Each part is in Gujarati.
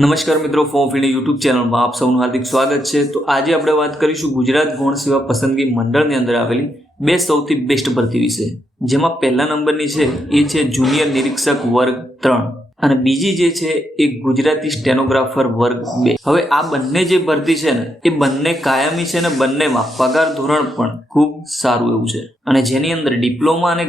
નમસ્કાર મિત્રો ફોફ ફીની યુટ્યુબ ચેનલમાં આપ સૌનું હાર્દિક સ્વાગત છે. તો આજે આપણે વાત કરીશું ગુજરાત ગૌણ સેવા પસંદગી મંડળની અંદર આવેલી બે સૌથી બેસ્ટ ભરતી વિશે. જેમાં પહેલા નંબરની છે, એ છે જુનિયર નિરીક્ષક વર્ગ ત્રણ અને બીજી જે છે, એ ગુજરાતી સ્ટેનોગ્રાફર વર્ગ બે. હવે આ બંને જે ભરતી છે ને, એ બંને કાયમી છે ને બંનેમાં પગાર ધોરણ પણ ખૂબ સારું એવું છે. અને જેની અંદર ડિપ્લોમા અને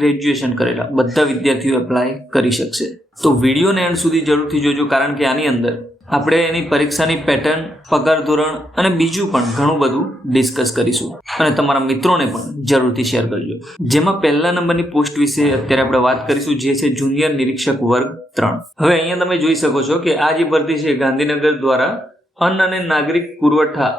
ગ્રેજ્યુએશન કરેલા બધા વિદ્યાર્થીઓ એપ્લાય કરી શકશે. તો વિડીયોને એન્ડ સુધી જરૂરથી જોજો, કારણ કે આની અંદર આપણે એની પરીક્ષાની પેટર્ન પગાર ધોરણ અને બીજું પણ ઘણું બધું ડિસ્કસ કરીશું. અને તમારા મિત્રોને પણ જરૂરથી શેર કરજો. જેમાં પહેલા નંબરની પોસ્ટ વિશે અત્યારે આપણે વાત કરીશું, જે છે જુનિયર નિરીક્ષક વર્ગ ત્રણ. હવે અહીંયા તમે જોઈ શકો છો કે આ જે ભરતી છે ગાંધીનગર દ્વારા અન્ન અને નાગરિક પુરવઠા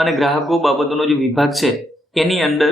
અને ગ્રાહકો બાબતોનો જે વિભાગ છે એની અંદર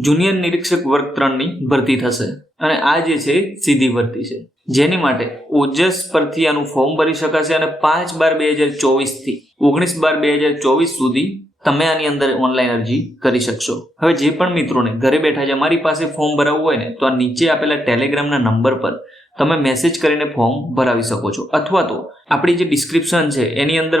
જુનિયર નિરીક્ષક વર્ગ ત્રણની ભરતી થશે અને આ જે છે સીધી ભરતી છે. જેની માટે ઓજસ પરથી આનું ફોર્મ ભરી શકાશે અને પાંચ બાર બે હજાર ચોવીસથી ઓગણીસ બાર બે હજાર ચોવીસ સુધી તમે આની અંદર ઓનલાઈન અરજી કરી શકશો. હવે જે પણ મિત્રોને ઘરે બેઠા છે અમારી પાસે ફોર્મ ભરાવવું હોય ને, તો આ નીચે આપેલા ટેલિગ્રામના નંબર પર તમે મેસેજ કરીને ફોર્મ ભરાવી શકો છો. અથવા તો આપણી જે ડિસ્ક્રિપ્શન છે, એની અંદર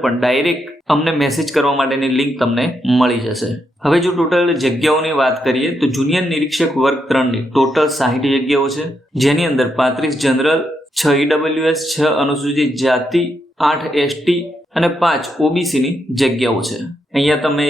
પણ ડાયરેક્ટ અમને મેસેજ કરવા માટેની લિંક તમને મળી જશે. હવે જો ટોટલ જગ્યાઓની વાત કરીએ, તો જુનિયર નિરીક્ષક વર્ગ ત્રણની ટોટલ સાહીઠ જગ્યાઓ છે. જેની અંદર પાંત્રીસ જનરલ છ ઈડબ્લ્યુએસ છ અનુસૂચિત જાતિ, આઠ એસટી અને પાંચ ઓબીસીની જગ્યાઓ છે. અહીંયા તમે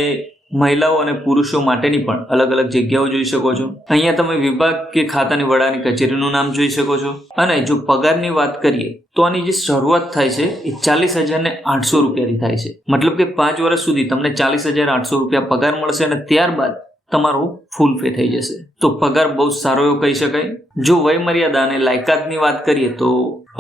મહિલાઓ અને પુરુષો માટેની પણ અલગ અલગ જગ્યાઓ જોઈ શકો છો. અહીંયા તમે વિભાગ કે ખાતાની વડાની કચેરીનું નામ જોઈ શકો છો. અને જો પગારની વાત કરીએ, તો આની જે શરૂઆત થાય છે એ ચાલીસ હજાર ને આઠસો રૂપિયાથી થાય છે. મતલબ કે પાંચ વર્ષ સુધી તમને ચાલીસ હજાર આઠસો રૂપિયા પગાર મળશે અને ત્યારબાદ તમારો ફૂલ પે થઈ જશે. તો પગાર બહુ સારો એવો કહી શકાય. જો વય મર્યાદા અને લાયકાતની વાત કરીએ તો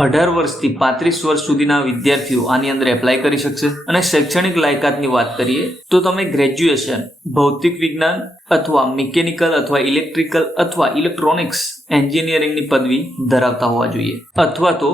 અઢાર વર્ષથી પાંત્રીસ વર્ષ સુધીના વિદ્યાર્થીઓ આની અંદર એપ્લાય કરી શકશે. અને શૈક્ષણિક લાયકાતની વાત કરીએ, તો તમે ગ્રેજ્યુએશન ભૌતિક વિજ્ઞાન અથવા મિકેનિકલ અથવા ઇલેક્ટ્રિકલ અથવા ઇલેક્ટ્રોનિક્સ એન્જિનિયરિંગની પદવી ધરાવતા હોવા જોઈએ. અથવા તો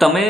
તમે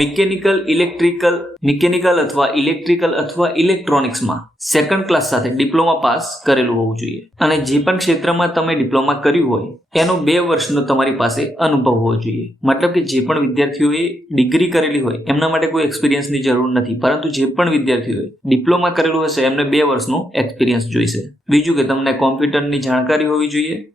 મિકેનિકલ ઇલેક્ટ્રિકલ મિકેનિકલ અથવા ઇલેક્ટ્રિકલ અથવા ઇલેક્ટ્રોનિક્સમાં સેકન્ડ ક્લાસ સાથે ડિપ્લોમા પાસ કરેલું હોવું જોઈએ. અને જે પણ ક્ષેત્રમાં તમે ડિપ્લોમા કર્યું હોય, એનો બે વર્ષનો તમારી પાસે અનુભવ હોવો જોઈએ. મતલબ કે જે પણ વિદ્યાર્થીઓએ ડિગ્રી કરેલી હોય, એમના માટે કોઈ એક્સપિરિયન્સની જરૂર નથી. પરંતુ જે પણ વિદ્યાર્થીઓએ ડિપ્લોમા કરેલું હશે, એમને બે વર્ષનો એક્સપિરિયન્સ જોઈશે. બીજું કે તમને કોમ્પ્યુટરની જાણકારી હોવી જોઈએ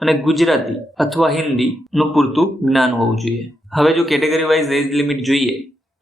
અને ગુજરાતી અથવા હિન્દીનું પૂરતું જ્ઞાન હોવું જોઈએ. હવે જો કેટેગરી વાઇઝ એજ લિમિટ જોઈએ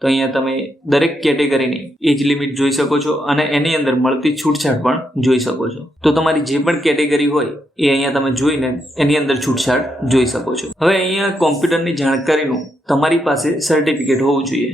તો અહીંયા તમે દરેક કેટેગરીની એજ લિમિટ જોઈ શકો છો અને એની અંદર મળતી છૂટછાટ પણ જોઈ શકો છો. તો તમારી જે પણ કેટેગરી હોય એ અહીંયા તમે જોઈને એની અંદર છૂટછાટ જોઈ શકો છો. હવે અહીંયા કોમ્પ્યુટરની જાણકારીનું તમારી પાસે સર્ટિફિકેટ હોવું જોઈએ.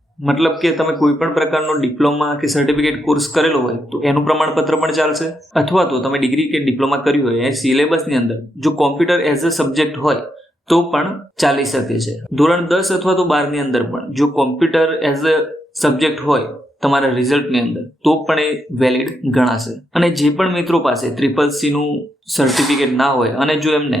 મતલબ કે તમે કોઈ પણ પ્રકારનો ડિપ્લોમા કે સર્ટિફિકેટ કોર્સ કરેલો હોય તો એનું પ્રમાણપત્ર પણ ચાલશે. અથવા તો તમે ડિગ્રી કે ડિપ્લોમા કર્યું હોય એ સિલેબસની અંદર, જો કોમ્પ્યુટર એઝ અ સબ્જેક્ટ હોય તો પણ ચાલી શકે છે. ધોરણ દસ અથવા તો બારની અંદર પણ જો કોમ્પ્યુટર એઝ અ સબ્જેક્ટ હોય તમારા રિઝલ્ટની અંદર, તો પણ એ વેલિડ ગણાશે. અને જે પણ મિત્રો પાસે ટ્રિપલ સીનું સર્ટિફિકેટ ના હોય અને જો એમને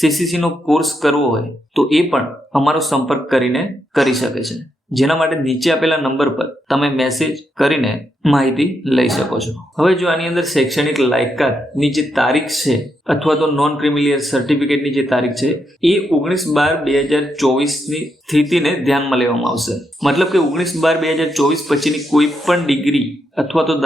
સીસીસીનો કોર્સ કરવો હોય, તો એ પણ અમારો સંપર્ક કરીને કરી શકે છે. જેના માટે નીચે આપેલા નંબર પર તમે મેસેજ કરીને માહિતી લઈ શકો છો. હવે જો આની અંદર શૈક્ષણિક લાયકાતની જે તારીખ છે અથવા તો નોન ક્રિમિલિયર સર્ટિફિકેટની જે તારીખ છે, એ ઓગણીસ બાર બે હજાર ચોવીસની સ્થિતિને ધ્યાનમાં લેવામાં આવશે. મતલબ કે ઓગણીસ બાર બે હજાર ચોવીસ પછીની કોઈ પણ ડિગ્રી અથવા તો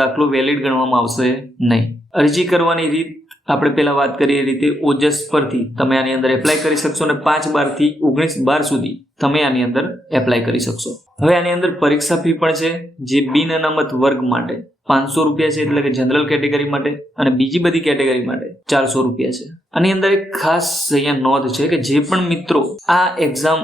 દાખલો વેલિડ ગણવામાં આવશે નહીં. અરજી કરવાની રીત આપણે પહેલાં વાત કરીએ રીતે ઓજસ પરથી તમે આની અંદર એપ્લાય કરી શકશો અને પાંચ બારથી ઓગણીસ બાર સુધી તમે આની અંદર એપ્લાય કરી શકશો. હવે આની અંદર પરીક્ષા ફી પણ છે, જે બિન અનામત વર્ગ માટે પાંચસો રૂપિયા છે એટલે કે જનરલ કેટેગરી માટે અને બીજી બધી કેટેગરી માટે ચારસો રૂપિયા છે. આની અંદર એક ખાસ અહીંયા નોંધ છે કે જે પણ મિત્રો આ એક્ઝામ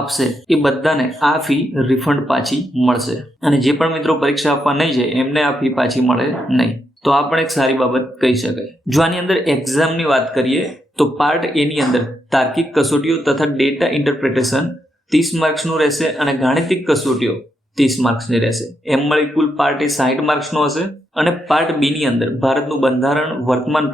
આપશે એ બધાને આ ફી રિફંડ પાછી મળશે અને જે પણ મિત્રો પરીક્ષા આપવા નહીં જાય એમને આ ફી પાછી મળે નહીં. તો આ પણ એક સારી બાબત કહી શકાય. જો આની અંદર એક્ઝામની વાત કરીએ, તો પાર્ટ એની અંદર તાર્કિક કસોટીઓ તથા ડેટા ઇન્ટરપ્રિટેશન ત્રીસ માર્ક્સનું રહેશે અને ગાણિતિક કસોટીઓ ત્રીસ માર્ક્સની રહેશે. એમ મળી કુલ પાર્ટ એ સાઠ માર્ક્સનો હશે અને પાર્ટ બી ની અંદર ભારતનું બંધારણ, વર્તમાન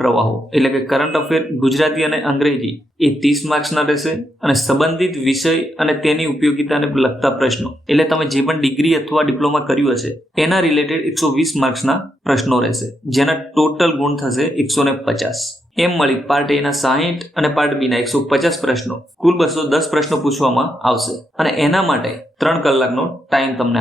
પ્રવાહો એટલે કે કરંટ અફેર ગુજરાતી અને અંગ્રેજી એ ત્રીસ માર્ક્સના રહેશે અને સંબંધિત વિષય અને તેની ઉપયોગિતાને લગતા પ્રશ્નો એટલે તમે જે પણ ડિગ્રી અથવા ડિપ્લોમા કર્યું હશે, એના રિલેટેડ એકસો વીસ માર્ક્સના પ્રશ્નો રહેશે, જેના ટોટલ ગુણ થશે એકસો ને પચાસ. એમ મળી પાર્ટ એ ના સાહીઠ અને પાર્ટ બી ના એકસો પચાસ પ્રશ્નો. કુલ બસો દસ પ્રશ્નો પૂછવામાં આવશે અને એના માટે ત્રણ કલાકનો ટાઈમ તમને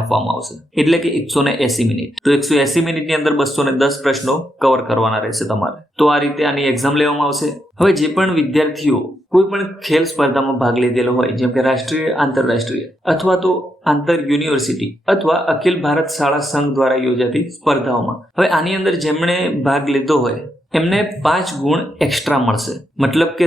આપવામાં આવશે. એટલે કે એકસો ને એસી મિનિટ. તો એકસો એસી મિનિટની અંદર બસો ને દસ પ્રશ્નો કવર કરવાના રહેશે તમારે. તો આ રીતે આની એક્ઝામ લેવામાં આવશે. હવે જે પણ વિદ્યાર્થીઓ કોઈ પણ ખેલ સ્પર્ધામાં ભાગ લીધેલો હોય, જેમ કે રાષ્ટ્રીય, આંતરરાષ્ટ્રીય અથવા તો આંતર યુનિવર્સિટી અથવા અખિલ ભારત શાળા સંઘ દ્વારા યોજાતી સ્પર્ધાઓમાં. હવે આની અંદર જેમણે ભાગ લીધો હોય એમને પાંચ ગુણ એક્સ્ટ્રા મળશે. મતલબ કે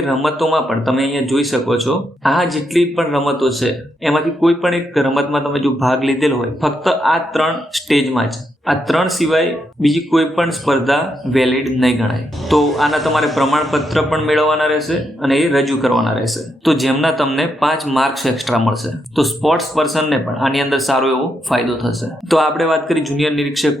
રમતોમાં પણ તમે અહીંયા જોઈ શકો છો, આ જેટલી પણ રમતો છે, એમાંથી કોઈ પણ એક રમતમાં તમે જો ભાગ લીધેલો હોય, ફક્ત આ ત્રણ સ્ટેજમાં જ. આ ત્રણ સિવાય બીજી કોઈ પણ સ્પર્ધા વેલિડ નહીં ગણાય. તો આના તમારે પ્રમાણપત્ર પણ મેળવવાના રહેશે અને એ રજૂ કરવાના રહેશે. તો જેમના તમને પાંચ માર્ક્સ એક્સ્ટ્રા મળશે. તો સ્પોર્ટ્સ પર્સનને પણ આની અંદર સારો એવો ફાયદો થશે. તો આપણે વાત કરી જુનિયર નિરીક્ષક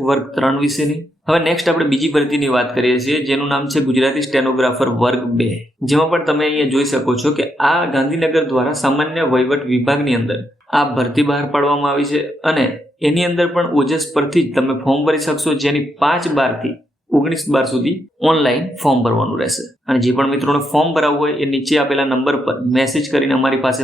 વર્ગ ત્રણ વિશેની. હવે નેક્સ્ટ આપણે બીજી ભરતીની વાત કરીએ છીએ, જેનું નામ છે ગુજરાતી સ્ટેનોગ્રાફર વર્ગ બે. જેમાં પણ તમે અહીંયા જોઈ શકો છો કે આ ગાંધીનગર દ્વારા સામાન્ય વહીવટ વિભાગની અંદર આ ભરતી બહાર પાડવામાં આવી છે અને એની અંદર પણ ઓજસ પરથી જ તમે ફોર્મ ભરી શકશો, જેની પાંચ બારથી ઓગણીસ બાર સુધી ઓનલાઈન ફોર્મ ભરવાનું રહેશે. અને જે પણ મિત્રોને ફોર્મ ભરાવવું હોય, એ નીચે આપેલા નંબર પર મેસેજ કરીને અમારી પાસે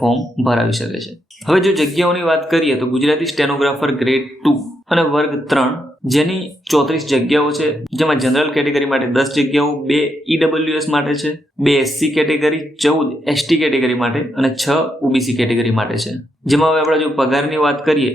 ફોર્મ ભરાવી શકે છે. હવે જો જગ્યાઓની વાત કરીએ તો ગુજરાતી સ્ટેનોગ્રાફર ગ્રેડ ટુ અને વર્ગ ત્રણ જેની ચોત્રીસ જગ્યાઓ છે, જેમાં જનરલ કેટેગરી માટે દસ જગ્યાઓ, બે ઈડબ્લ્યુએસ માટે છે, બે એસસી કેટેગરી ચૌદ એસટી કેટેગરી માટે અને છ ઓબીસી કેટેગરી માટે છે. જેમાં હવે આપણે જો પગારની વાત કરીએ,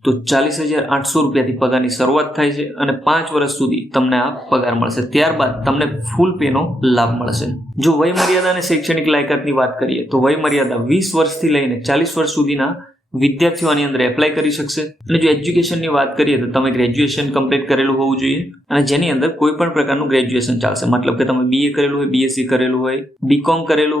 તો ચાલીસ હજાર આઠસો રૂપિયાથી પગારની શરૂઆત થાય છે અને પાંચ વર્ષ સુધી તમને આ પગાર મળશે. ત્યારબાદ તમને ફૂલ પેનો લાભ મળશે. જો વય મર્યાદા અને શૈક્ષણિક લાયકાતની વાત કરીએ, તો વય મર્યાદા વીસ વર્ષથી લઈને ચાલીસ વર્ષ સુધીના વિદ્યાર્થીઓ આની અંદર એપ્લાય કરી શકશે. અને જો એજ્યુકેશનની વાત કરીએ તો તમે ગ્રેજ્યુએશન કમ્પ્લીટ કરેલું હોવું જોઈએ. અને જેની અંદર કોઈ પણ પ્રકારનું ગ્રેજ્યુએશન ચાલશે. મતલબ કે તમે બીએ કરેલું હોય બીએસસી કરેલું હોય બીકોમ કરેલું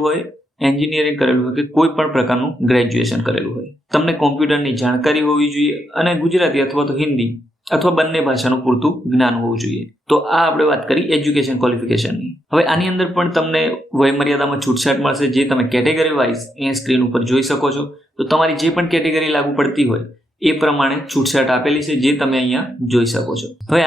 હોય એન્જિનિયરિંગ કરેલું હોય કે કોઈ પણ પ્રકારનું ગ્રેજ્યુએશન કરેલું હોય. તમને કોમ્પ્યુટરની જાણકારી હોવી જોઈએ અને ગુજરાતી અથવા તો હિન્દી અથવા બંને ભાષાનું પૂરતું જ્ઞાન હોવું જોઈએ. તો આ આપણે વાત કરી એજ્યુકેશન ક્વોલિફિકેશનની હવે આની અંદર પણ તમને વયમર્યાદામાં છૂટછાટ મળશે જે તમે કેટેગરી વાઇઝ અહીંયા સ્ક્રીન ઉપર જોઈ શકો છો. તો તમારી જે પણ કેટેગરી લાગુ પડતી હોય, એ પ્રમાણે છૂટછાટ આપેલી છે જે તમે અહીંયા જોઈ શકો છો. હવે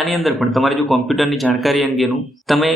આની અંદર પણ તમારે જો કોમ્પ્યુટરની જાણકારી અંગેનું તમે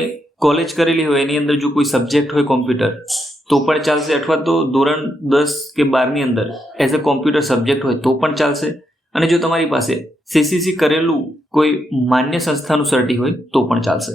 કોલેજ કરેલી હોય, એની અંદર જો કોઈ સબ્જેક્ટ હોય કોમ્પ્યુટર તો પણ ચાલશે. અથવા તો ધોરણ દસ કે બારની અંદર એઝ અ કોમ્પ્યુટર સબ્જેક્ટ હોય, તો પણ ચાલશે. અને જો તમારી પાસે સીસીસી કરેલું કોઈ માન્ય સંસ્થાનું સર્ટી હોય તો પણ ચાલશે.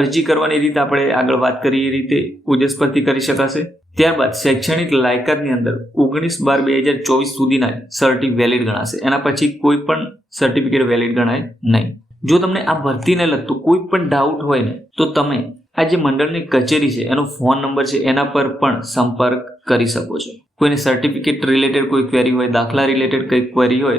અરજી કરવાની રીતે આપણે આગળ વાત કરીએ એ રીતે ઓજસ પરથી કરી શકાશે. ત્યારબાદ શૈક્ષણિક લાયકાતની અંદર ઓગણીસ બાર બે હજાર ચોવીસ સુધીના સર્ટી વેલિડ ગણાશે. એના પછી કોઈ પણ સર્ટિફિકેટ વેલિડ ગણાય નહીં. જો તમને આ ભરતીને લગતું કોઈ પણ ડાઉટ હોય ને, તો તમે આ જે મંડળની કચેરી છે, એનો ફોન નંબર છે, એના પર પણ સંપર્ક કરી શકો છો. કોઈને સર્ટિફિકેટ રિલેટેડ કોઈ ક્વેરી હોય, દાખલા રિલેટેડ કોઈ ક્વેરી હોય,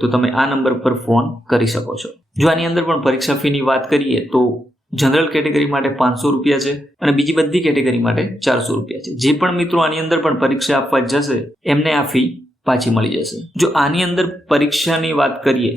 તો તમે આ નંબર પર ફોન કરી શકો છો. જો આની અંદર પણ પરીક્ષા ફીની વાત કરીએ, તો જનરલ કેટેગરી માટે પાંચસો રૂપિયા છે અને બીજી બધી કેટેગરી માટે ચારસો રૂપિયા છે. જે પણ મિત્રો આની અંદર પણ પરીક્ષા આપવા જશે, એમને આ ફી પાછી મળી જશે. જો આની અંદર પરીક્ષાની વાત કરીએ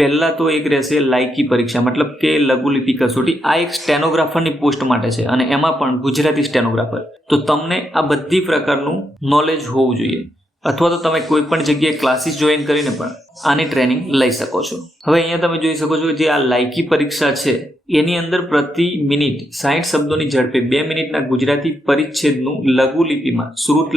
પહેલા તો એક રહેશે લાયકી પરીક્ષા, મતલબ કે લઘુલિપિ કસોટી. આ એક સ્ટેનોગ્રાફરની પોસ્ટ માટે છે અને એમાં પણ ગુજરાતી સ્ટેનોગ્રાફર. તો તમને આ બધી પ્રકારનું નોલેજ હોવું જોઈએ. અથવા તો તમે કોઈ પણ જગ્યાએ ક્લાસીસ જોઈન કરીને પણ આની ટ્રેનિંગ લઈ શકો છો. હવે અહીંયા તમે જોઈ શકો છો જે આ લાયકી પરીક્ષા છે, એની અંદર પ્રતિ મિનિટ સાઠ શબ્દોની ઝડપે બે મિનિટના ગુજરાતી પરિચ્છેદનું લઘુલિપિમાં શ્રુત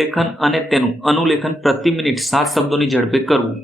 લેખન અને તેનું અનુલેખન પ્રતિ મિનિટ સાત શબ્દોની ઝડપે કરવું.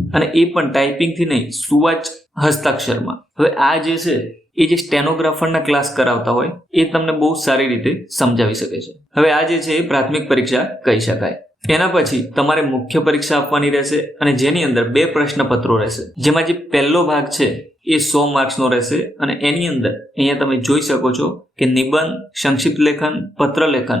અને એ પણ ટાઈપિંગથી નહીં, સુવાચ હસ્તાક્ષરમાં. હવે આ જે છે, એ જે સ્ટેનોગ્રાફરના ક્લાસ કરાવતા હોય, એ તમને બહુ સારી રીતે સમજાવી શકે છે. હવે આ જે છે એ પ્રાથમિક પરીક્ષા કહી શકાય. એના પછી તમારે મુખ્ય પરીક્ષા આપવાની રહેશે અને જેની અંદર બે પ્રશ્નપત્રો રહેશે. જેમાં જે પહેલો ભાગ છે એ સો માર્ક્સનો રહેશે અને એની અંદર અહીંયા તમે જોઈ શકો છો કે નિબંધ, સંક્ષિપ્ત લેખન, પત્ર લેખન.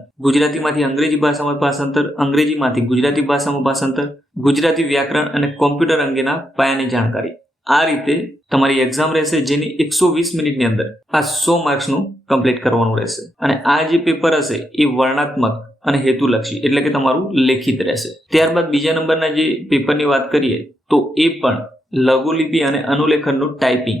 ગુજરાતીમાંથી અંગ્રેજી ભાષામાં ભાષાંતર, અંગ્રેજીમાંથી ગુજરાતી ભાષામાં ભાષાંતર, ગુજરાતી વ્યાકરણ અને કોમ્પ્યુટર અંગેના પાયાની જાણકારી. આ રીતે તમારી એક્ઝામ રહેશે જેની એકસો વીસ મિનિટની અંદર આ સો માર્ક્સનું કમ્પ્લીટ કરવાનું રહેશે. અને આ જે પેપર હશે એ વર્ણાત્મક અને હેતુલક્ષી, એટલે કે તમારું લેખિત રહેશે. ત્યારબાદ બીજા નંબરના જે પેપરની વાત કરીએ, તો એ પણ લઘુલિપિ અને અનુલેખનનું ટાઈપિંગ,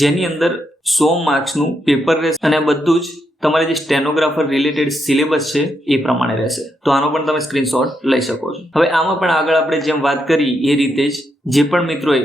જેની અંદર સો માર્ક્સનું પેપર રહેશે અને બધું જ તમારે જે સ્ટેનોગ્રાફર રિલેટેડ સિલેબસ છે, એ પ્રમાણે રહેશે. તો આનો પણ તમે સ્ક્રીનશોટ લઈ શકો છો. હવે આમાં પણ આગળ આપણે જેમ વાત કરી, એ રીતે જ જે પણ મિત્રોએ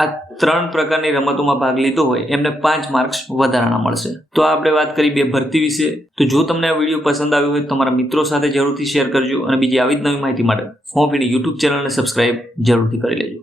આ ત્રણ પ્રકારની રમતોમાં ભાગ લીધો હોય, એમને પાંચ માર્ક્સ વધારાના મળશે. તો આપણે વાત કરી બે ભરતી વિશે. તો જો તમને આ વીડિયો પસંદ આવ્યો હોય તમારા મિત્રો સાથે જરૂરથી શેર કરજો અને બીજી આવી જ નવી માહિતી માટે ફોર્મ યુટ્યુબ ચેનલને સબસ્ક્રાઇબ જરૂરથી કરી લેજો.